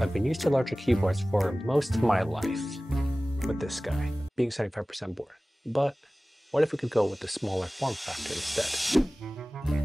I've been used to larger keyboards for most of my life with this guy, being 75% board. But what if we could go with the smaller form factor instead?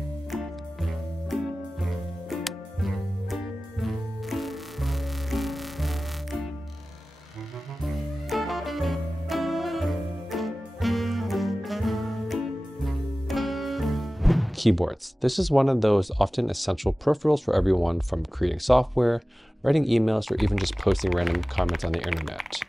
Keyboards. This is one of those often essential peripherals for everyone from creating software, writing emails, or even just posting random comments on the internet.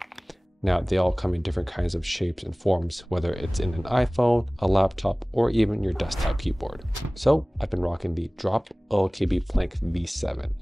Now, they all come in different kinds of shapes and forms, whether it's in an iPhone, a laptop, or even your desktop keyboard. So I've been rocking the Drop OLKB Planck V7.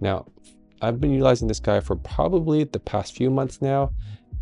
Now, I've been utilizing this guy for probably the past few months now,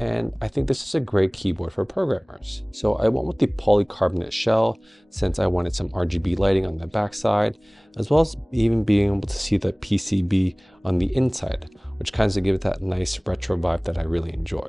and I think this is a great keyboard for programmers. So I went with the polycarbonate shell since I wanted some RGB lighting on the backside, as well as even being able to see the PCB on the inside, which kind of gives it that nice retro vibe that I really enjoy.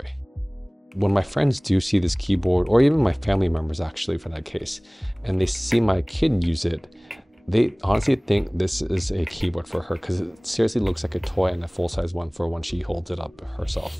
When my friends do see this keyboard, or even my family members actually for that case, and they see my kid use it, they honestly think this is a keyboard for her because it seriously looks like a toy and a full-size one for when she holds it up herself.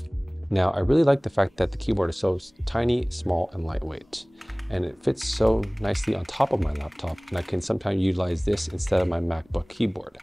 Now, I really like the fact that the keyboard is so tiny, small, and lightweight. And it fits so nicely on top of my laptop, and I can sometimes utilize this instead of my MacBook keyboard.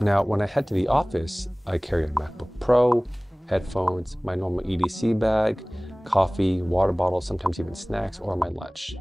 Now, when I head to the office, I carry a MacBook Pro, headphones, my normal EDC bag, coffee, water bottle, sometimes even snacks, or my lunch.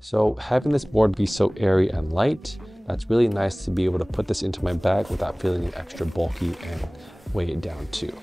So having this board be so airy and light, that's really nice to be able to put this into my bag without feeling extra bulky and weigh it down too.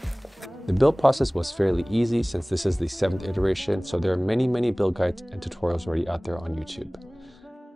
The build process was fairly easy since this is the seventh iteration, so there are many, many build guides and tutorials already out there on YouTube.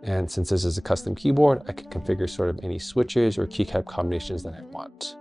And since this is a custom keyboard, I can configure sort of any switches or keycap combinations that I want.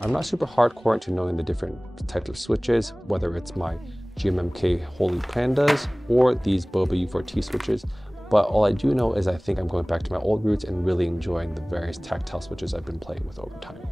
I'm not super hardcore into knowing the different types of switches, whether it's my GMMK Holy Pandas or these Boba U4T switches, but all I do know is I think I'm going back to my old roots and really enjoying the various tactile switches I've been playing with over time.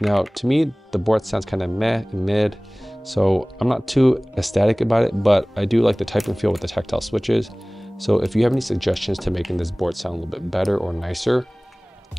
Now, to me, the board sounds kind of meh and mid, so I'm not too ecstatic about it, but I do like the type and feel with the tactile switches. So if you have any suggestions to making this board sound a little bit better or nicer,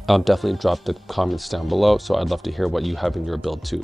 um, definitely drop the comments down below. So I'd love to hear what you have in your build too.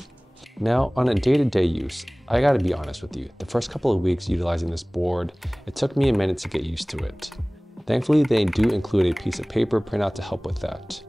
Now on a day-to-day -day use, I gotta be honest with you. The first couple of weeks utilizing this board, it took me a minute to get used to it. Thankfully, they do include a piece of paper printout to help with that.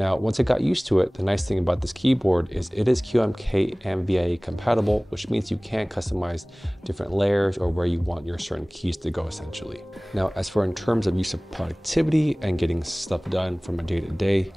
Now, once I got used to it, the nice thing about this keyboard is it is QMK and VIA compatible, which means you can customize different layers or where you want your certain keys to go essentially. Now, as for in terms of use of productivity and getting stuff done from a day to day,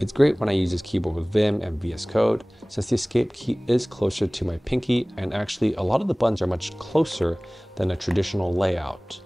it's great when I use this keyboard with Vim and VS Code, since the escape key is closer to my pinky, and actually a lot of the buttons are much closer than a traditional layout.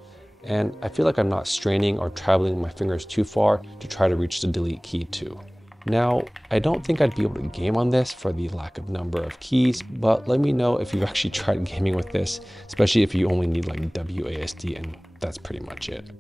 And I feel like I'm not straining or traveling my fingers too far to try to reach the delete key too. Now, I don't think I'd be able to game on this for the lack of number of keys, but let me know if you've actually tried gaming with this, especially if you only need like WASD and that's pretty much it.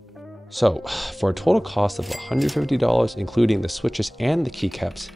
So for a total cost of $150, including the switches and the keycaps,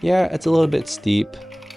yeah, it's a little bit steep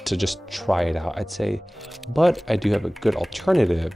to just try it out, I'd say, but I do have a good alternative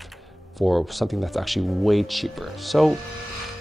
for something that's actually way cheaper. So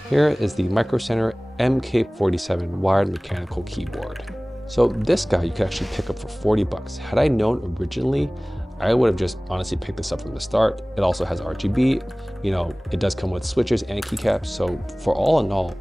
here is the Micro Center MK47 wired mechanical keyboard. So this guy you could actually pick up for 40 bucks. Had I known originally, I would have just honestly picked this up from the start. It also has RGB, you know, it does come with switches and keycaps. So for all in all,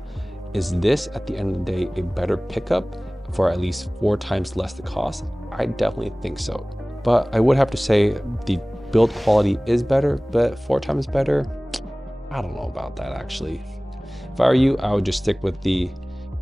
is this at the end of the day a better pickup for at least four times less the cost? I definitely think so. But I would have to say the build quality is better, but four times better, I don't know about that actually. If I were you, I would just stick with the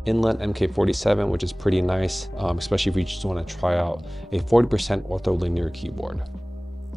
Inland MK47, which is pretty nice, um, especially if you just want to try out a 40% ortholinear keyboard.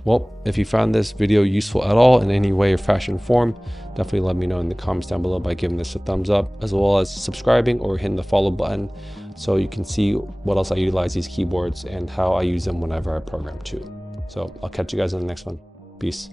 Well, if you found this video useful at all in any way or fashion form, definitely let me know in the comments down below by giving this a thumbs up, as well as subscribing or hitting the follow button so you can see what else I utilize these keyboards and how I use them whenever I program too. So I'll catch you guys in the next one. Peace.